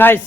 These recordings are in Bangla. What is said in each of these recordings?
গাইস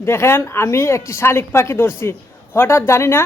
দেখেন, আমি একটি শালিক পাখি ধরছি। হঠাৎ জানি না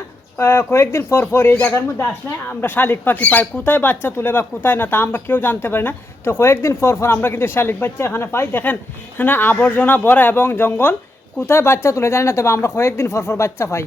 কয়েকদিন পর পর এই জায়গার মধ্যে আসলে আমরা শালিক পাখি পাই। কোথায় বাচ্চা তুলে বা কোথায় না তা আমরা কেউ জানতে পারি না। তো কয়েকদিন পর পর আমরা কিন্তু শালিক বাচ্চা এখানে পাই। দেখেন, এখানে আবর্জনা ভরা এবং জঙ্গল। কোথায় বাচ্চা তুলে জানি না, তবে আমরা কয়েকদিন পর পর বাচ্চা পাই।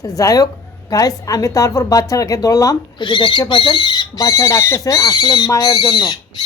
তো যাই হোক গাইস আমি তারপর বাচ্চাটাকে ধরলাম। এই যে দেখতে পাচ্ছেন বাচ্চা ডাকতেছে আসলে মায়ের জন্য।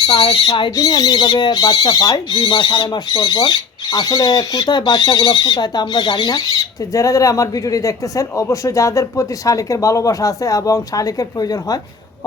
প্রায় প্রায় দিনই আমি এভাবে বাচ্চা পাই, দুই মাস, আড়াই মাস পর পর। আসলে কোথায় বাচ্চাগুলো ফুটায় তা আমরা জানি না। তো যারা যারা আমার ভিডিওটি দেখতেছেন, অবশ্যই যাদের প্রতি শালিকের ভালোবাসা আছে এবং শালিকের প্রয়োজন হয়,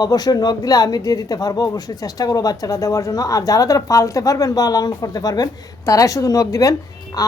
অবশ্যই নখ দিলে আমি দিয়ে দিতে পারব। অবশ্যই চেষ্টা করব বাচ্চাটা দেওয়ার জন্য। আর যারা যারা পালতে পারবেন বা লালন করতে পারবেন, তারাই শুধু নখ দিবেন।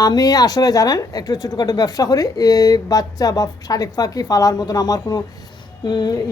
আমি আসলে জানেন, একটু ছোটোখাটো ব্যবসা করি। এই বাচ্চা বা শালিক পাখি পালার মতন আমার কোনো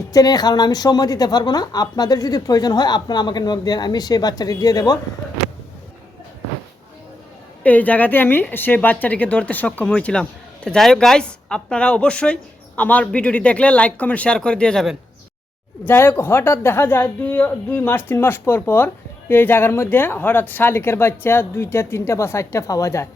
ইচ্ছে নেই, কারণ আমি সময় দিতে পারব না। আপনাদের যদি প্রয়োজন হয়, আপনারা আমাকে নখ দেন আমি সেই বাচ্চাটি দিয়ে দেবো। এই জায়গাতে আমি সেই বাচ্চাটিকে ধরতে সক্ষম হয়েছিলাম। তো যাই হোক গাইস আপনারা অবশ্যই আমার ভিডিওটি দেখলে লাইক কমেন্ট শেয়ার করে দিয়ে যাবেন। যাই হোক, হঠাৎ দেখা যায় দুই দুই মাস, তিন মাস পর পর এই জায়গার মধ্যে হঠাৎ শালিকের বাচ্চা দুইটা, তিনটা বা চারটা পাওয়া যায়।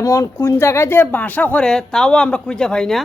এমন কোন জায়গায় যে বাসা করে, তাও আমরা খুঁজে পাই না।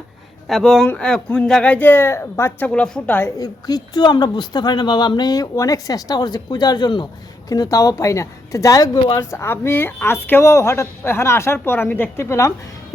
এবং কোন জায়গায় যে বাচ্চাগুলো ফুটায় কিচ্ছু আমরা বুঝতে পারি না। বাবা আমি অনেক চেষ্টা করছি খোঁজার জন্য কিন্তু তাও পাই না। তো যাই হোক viewers, আমি আজকেও হঠাৎ এখানে আসার পর আমি দেখতে পেলাম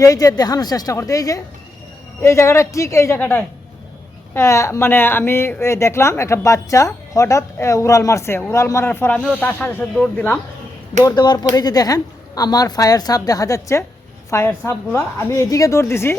এই যে দেখানোর চেষ্টা করতে এই যে এই জায়গাটা ঠিক এই জায়গাটায় মানে আমি দেখলাম একটা বাচ্চা হঠাৎ উড়াল মারছে। উড়াল মারার পর আমিও তার সাথে সাথে দৌড় দিলাম। দৌড় দেওয়ার পরে যে দেখেন আমার ফায়ার সাপ দেখা যাচ্ছে। ফায়ার সাপগুলো আমি এদিকে দৌড় দিছি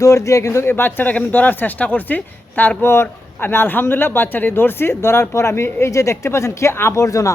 দৌড় দিয়ে কিন্তু এই বাচ্চাটাকে আমি ধরার চেষ্টা করছি। তারপর আমি আলহামদুলিল্লাহ বাচ্চাটি ধরছি। ধরার পর আমি এই যে দেখতে পাচ্ছেন কি আবর্জনা।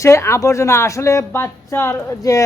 সেই আবর্জনা আসলে বাচ্চার যে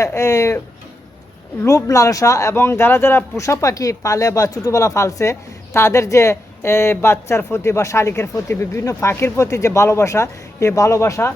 লোভ লালসা এবং যারা যারা পোষা পাখি পালে বা ছোটোবেলা পালছে, তাদের যে বাচ্চার প্রতি বা শালিকের প্রতি, বিভিন্ন পাখির প্রতি যে ভালোবাসা, এই ভালোবাসা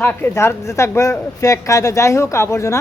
থাকে, যার থাকবে ফেক কায়দা, যাই হোক আবর্জনা,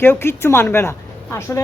কেউ কিচ্ছু মানবে না। আসলে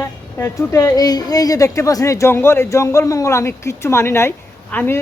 ছুটে এই এই যে দেখতে পাচ্ছেন এই জঙ্গল এই জঙ্গল মঙ্গল আমি কিচ্ছু মানি নাই। আমি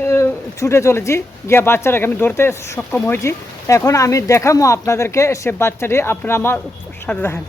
ছুটে চলেছি, গিয়ে বাচ্চাটাকে আমি ধরতে সক্ষম হয়েছি। এখন আমি দেখাবো আপনাদেরকে সে বাচ্চাটি, আপনারা আমার সাথে দেখেন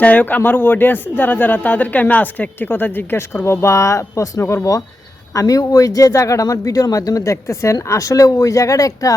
যাই হোক, আমার অডিয়েন্স যারা যারা, তাদেরকে আমি আজকে একটি কথা জিজ্ঞেস করব বা প্রশ্ন করব। আমি ওই যে জায়গাটা আমার ভিডিওর মাধ্যমে দেখতেছেন, আসলে ওই জায়গাটা একটা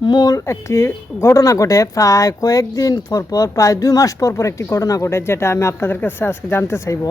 মূল একটি ঘটনা ঘটে প্রায় কয়েকদিন পর পর, প্রায় দুই মাস পর পর একটি ঘটনা ঘটে, যেটা আমি আপনাদের কাছে আজকে জানতে চাইব।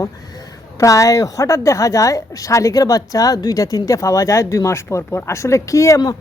প্রায় হঠাৎ দেখা যায়, শালিকের বাচ্চা দুইটা, তিনটে পাওয়া যায় দুই মাস পর পর। আসলে কী এমন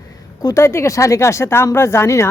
কোথায় থেকে শালিক আসে তা আমরা জানি না।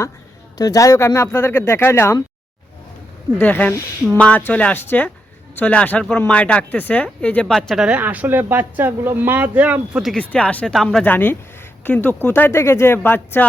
তো যাই হোক, আমি আপনাদেরকে দেখাইলাম। দেখেন, মা চলে আসছে। চলে আসার পর মায় ডাকতেছে, এই যে বাচ্চাটারে। আসলে বাচ্চাগুলো মা যে প্রতিকৃষ্টি আসে তা আমরা জানি, কিন্তু কোথায় থেকে যে বাচ্চা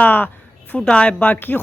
ফুটায় বা কী